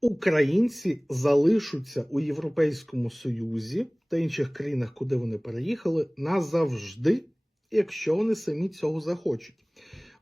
Українці залишаться у Європейському Союзі та інших країнах, куди вони переїхали, назавжди, якщо вони самі цього захочуть.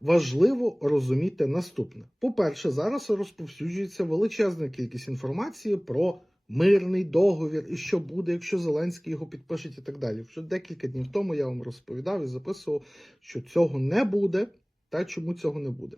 Важливо розуміти наступне: по-перше, зараз розповсюджується величезна кількість інформації про мирний договір і що буде, якщо Зеленський його підпише, і так далі. Вже декілька днів тому я вам розповідав і записував, що цього не буде, та чому цього не буде.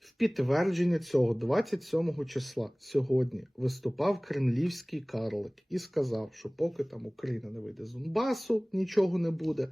В підтвердження цього 27 числа сьогодні виступав кремлівський карлик і сказав, що поки там Україна не вийде з Донбасу, нічого не буде.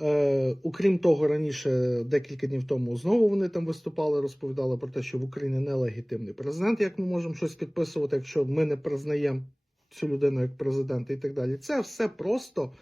Е, окрім того, раніше декілька днів тому знову вони там виступали, розповідали про те, що в Україні нелегітимний президент. Як ми можемо щось підписувати, якщо ми не признаємо цю людину як президента і так далі. Це все просто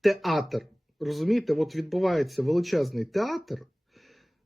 театр. Розумієте, от відбувається величезний театр,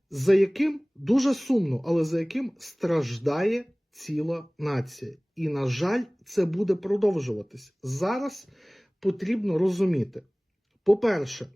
за яким дуже сумно, але за яким страждає ціла нація. І, на жаль, це буде продовжуватись. Зараз потрібно розуміти. По-перше,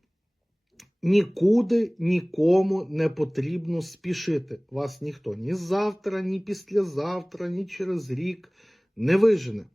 нікуди нікому не потрібно спішити. Вас ніхто ні завтра, ні післязавтра, ні через рік не вижене.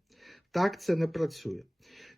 Так це не працює.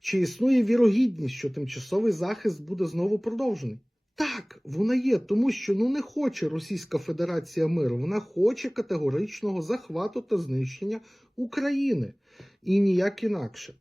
Чи існує вірогідність, що тимчасовий захист буде знову продовжений? Так, вона є, тому що ну не хоче Російська Федерація миру, вона хоче категоричного захвату та знищення України і ніяк інакше.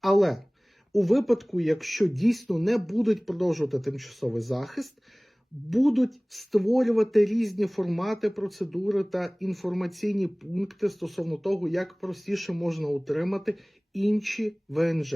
Але у випадку, якщо дійсно не будуть продовжувати тимчасовий захист, будуть створювати різні формати, процедури та інформаційні пункти стосовно того, як простіше можна утримати інші ВНЖ.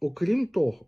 Окрім того,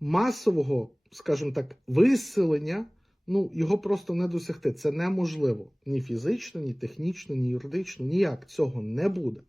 масового, скажімо так, виселення. Ну, його просто не досягти. Це неможливо ні фізично, ні технічно, ні юридично, ніяк цього не буде.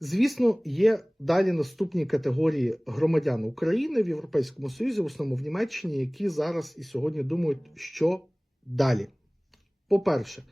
Звісно, є далі наступні категорії громадян України в Європейському Союзі, в основному в Німеччині, які зараз і сьогодні думають, що далі. По-перше,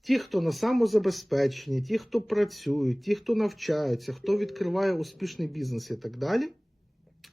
ті, хто на самозабезпеченні, ті, хто працюють, ті, хто навчаються, хто відкриває успішний бізнес і так далі,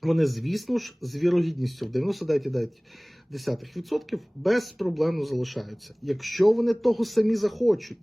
вони, звісно ж, з вірогідністю в 99,9% безпроблемно залишаються, якщо вони того самі захочуть.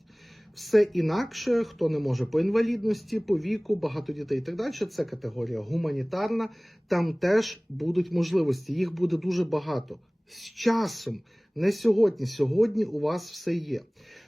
Все інакше, хто не може по інвалідності, по віку, багато дітей і так далі. Це категорія гуманітарна. Там теж будуть можливості. Їх буде дуже багато. З часом, не сьогодні. Сьогодні у вас все є.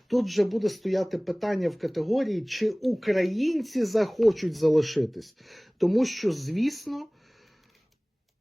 Тут вже буде стояти питання в категорії, чи українці захочуть залишитись. Тому що, звісно,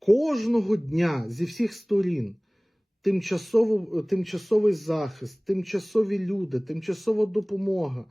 кожного дня зі всіх сторін тимчасово, тимчасовий захист, тимчасові люди, тимчасова допомога,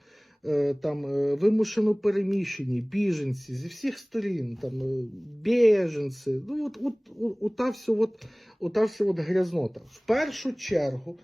е, там е, вимушено переміщені, біженці зі всіх сторін, там е, біженці. Ну от, от, от, ота все от, ота все от грязнота. В першу чергу.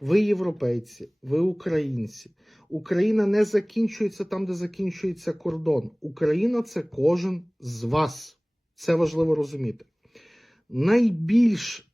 Ви європейці, ви українці. Україна не закінчується там, де закінчується кордон. Україна це кожен з вас. Це важливо розуміти. Найбільш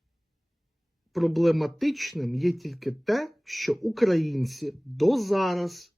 проблематичним є тільки те, що українці до зараз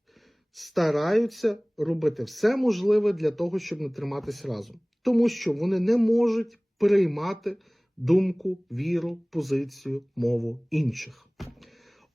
стараються робити все можливе для того, щоб не триматись разом, тому що вони не можуть приймати думку, віру, позицію, мову інших.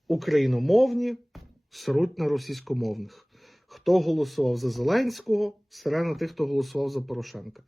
Україномовні сруть на російськомовних. Хто голосував за Зеленського, сре на тих, хто голосував за Порошенка.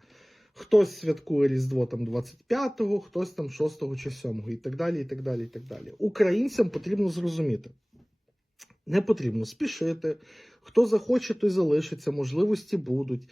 Хтось святкує Різдво там 25-го, хтось там 6-го чи 7-го, і так далі, і так далі, і так далі. Українцям потрібно зрозуміти. Не потрібно спішити. Хто захоче, той залишиться, можливості будуть.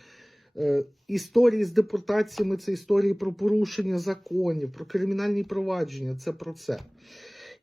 Е, історії з депортаціями це історії про порушення законів, про кримінальні провадження. Це про це.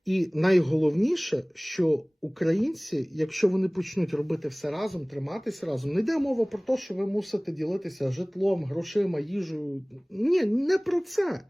І найголовніше, що українці, якщо вони почнуть робити все разом, триматися разом, не йде мова про те, що ви мусите ділитися житлом, грошима, їжею. Ні, не про це.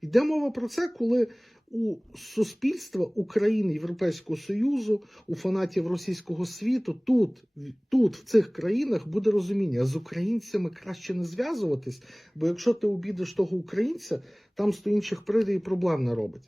Йде мова про це, коли у суспільства України, Європейського Союзу, у фанатів російського світу, тут, тут, в цих країнах, буде розуміння, з українцями краще не зв'язуватись, бо якщо ти обідеш того українця, там сто інших прийде і проблем не робить.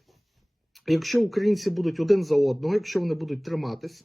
Якщо українці будуть один за одного, якщо вони будуть триматись,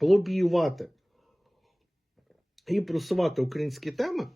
лобіювати і просувати українські теми,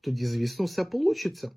тоді, звісно, все вийде.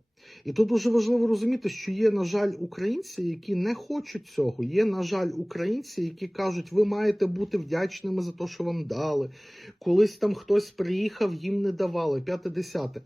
І тут дуже важливо розуміти, що є, на жаль, українці, які не хочуть цього. Є, на жаль, українці, які кажуть, ви маєте бути вдячними за те, що вам дали. Колись там хтось приїхав, їм не давали. П'яте десяте.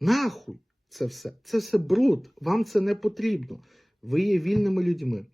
Нахуй це все. Це все бруд. Вам це не потрібно. Ви є вільними людьми.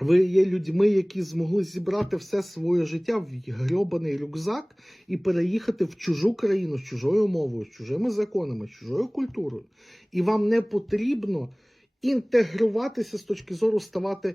Ви є людьми, які змогли зібрати все своє життя в грьобаний рюкзак і переїхати в чужу країну з чужою мовою, з чужими законами, з чужою культурою. І вам не потрібно інтегруватися з точки зору ставати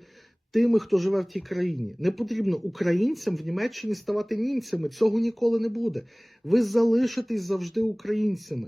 тими, хто живе в тій країні. Не потрібно українцям в Німеччині ставати німцями. Цього ніколи не буде. Ви залишитесь завжди українцями.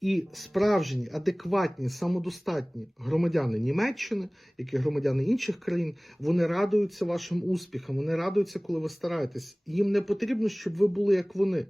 І справжні, адекватні, самодостатні громадяни Німеччини, як і громадяни інших країн, вони радуються вашим успіхам, вони радуються, коли ви стараєтесь. Їм не потрібно, щоб ви були як вони.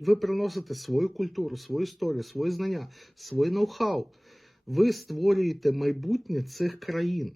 Ви приносите свою культуру, свою історію, свої знання, своє ноу-хау. Ви створюєте майбутнє цих країн.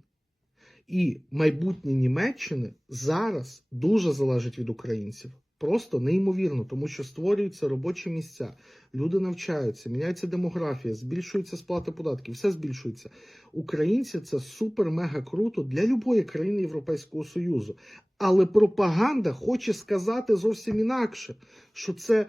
І майбутнє Німеччини зараз дуже залежить від українців. Просто неймовірно, тому що створюються робочі місця, люди навчаються, міняється демографія, збільшується сплата податків, все збільшується. Українці це супер-мега круто для любої країни Європейського Союзу. Але пропаганда хоче сказати зовсім інакше, що це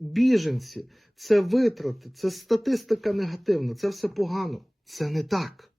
біженці, це витрати, це статистика негативна, це все погано. Це не так.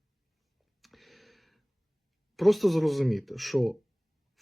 Просто зрозумійте, що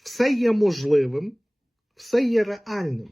все є можливим, все є реальним.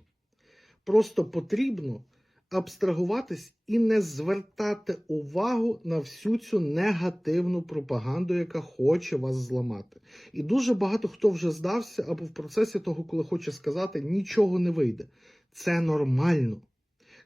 Просто потрібно абстрагуватись і не звертати увагу на всю цю негативну пропаганду, яка хоче вас зламати. І дуже багато хто вже здався або в процесі того, коли хоче сказати, нічого не вийде. Це нормально.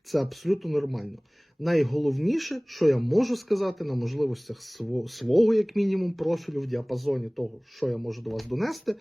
Це абсолютно нормально. Найголовніше, що я можу сказати на можливостях свого, як мінімум, профілю в діапазоні того, що я можу до вас донести,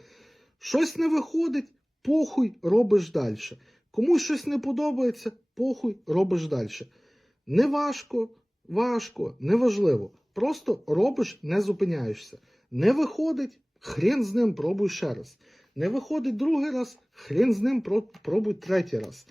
щось не виходить, похуй робиш далі. Комусь щось не подобається, похуй робиш далі. Не важко, важко, неважливо. Просто робиш, не зупиняєшся. Не виходить, хрен з ним пробуй ще раз. Не виходить другий раз, хрен з ним пробуй третій раз.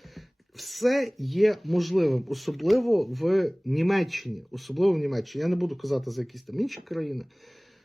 Все є можливим, особливо в Німеччині. Особливо в Німеччині. Я не буду казати за якісь там інші країни.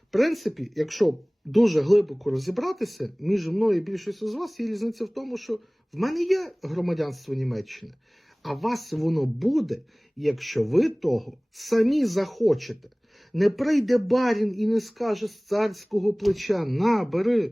В принципі, якщо дуже глибоко розібратися, між мною і більшістю з вас є різниця в тому, що в мене є громадянство Німеччини, а вас воно буде, якщо ви того самі захочете. Не прийде барін і не скаже з царського плеча на, бери.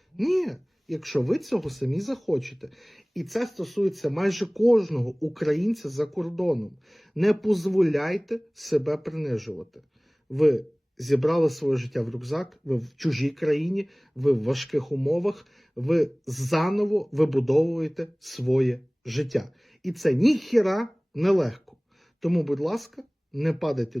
Ні, якщо ви цього самі захочете. І це стосується майже кожного українця за кордоном. Не дозволяйте себе принижувати. Ви зібрали своє життя в рюкзак, ви в чужій країні, ви в важких умовах, ви заново вибудовуєте своє життя. І це ніхіра нелегко. Тому, будь ласка, не падайте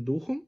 духом,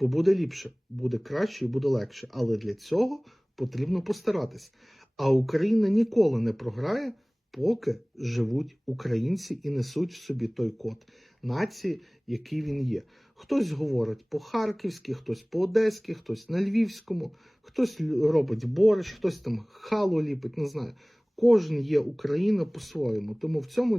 бо буде ліпше, буде краще і буде легше. Але для цього потрібно постаратись. А Україна ніколи не програє, поки живуть українці і несуть в собі той код нації, який він є. Хтось говорить по-харківськи, хтось по-одеськи, хтось на львівському, хтось робить борщ, хтось там халу ліпить, не знаю. Кожен є Україна по-своєму. Тому в цьому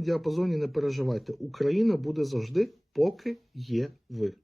діапазоні не переживайте. Україна буде завжди, поки є ви.